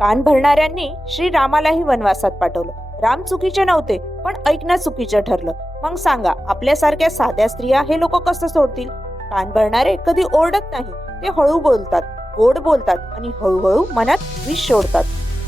कान भरणाऱ्यांनी श्री रामालाही वनवासात पाठवलं. राम चुकीचे नव्हते पण ऐकणं चुकीचं ठरलं. मग सांगा आपल्यासारख्या साध्या स्त्रिया हे लोक कसं सोडतील? कान भरणारे कधी ओरडत नाही ते हळू बोलतात. गोड बोलतात आणि हळूहळू मनात विष सोडतात.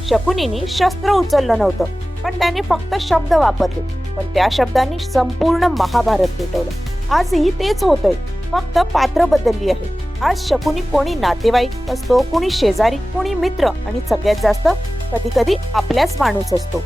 शकुनीने शस्त्र उचललं नव्हतं पण त्याने फक्त शब्द वापरले. पण त्या शब्दांनी संपूर्ण महाभारत पेटवलं. आजही तेच होतंय. फक्त पात्र बदलली आहे. आज शकुनी कोणी नातेवाईक असतो कोणी शेजारी कोणी मित्र आणि सगळ्यात जास्त कधी कधी आपल्याच माणूस असतो.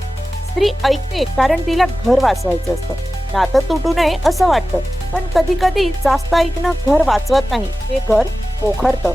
स्त्री ऐकते कारण तिला घर वाचवायचं असतं. नातं तुटू नये असं वाटतं पण कधी कधी जास्त ऐकणं घर वाचवत नाही ते घर पोखरतं.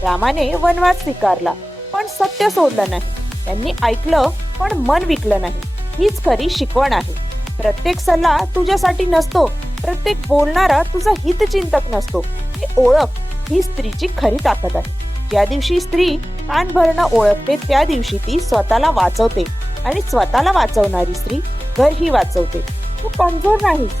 रामाने वनवास स्वीकारला पण सत्य सोडलं नाही. त्यांनी ऐकलं पण मन विकलं नाही. हीच खरी शिकवण आहे. प्रत्येक सल्ला तुझ्यासाठी नसतो. प्रत्येक बोलणारा तुझा हितचिंतक नसतो. ही ओळख ही स्त्रीची खरी ताकद आहे. ज्या दिवशी स्त्री कान भरणं ओळखते त्या दिवशी ती स्वतःला वाचवते आणि स्वतःला वाचवणारी स्त्री घर ही वाचवते. तू कमजोर नाहीस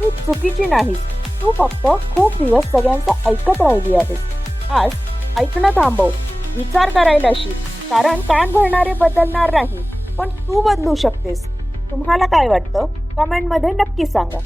तू चुकीची नाहीस तू फक्त खूप दिवस सगळ्यांचं ऐकत राहिली आहेस. आज ऐकणं थांबव विचार करायला शिक कारण कान भरणारे बदलणार नाही पण तू बदलू शकतेस. तुम्हाला काय वाटतं? कमेंटमध्ये नक्की सांगा.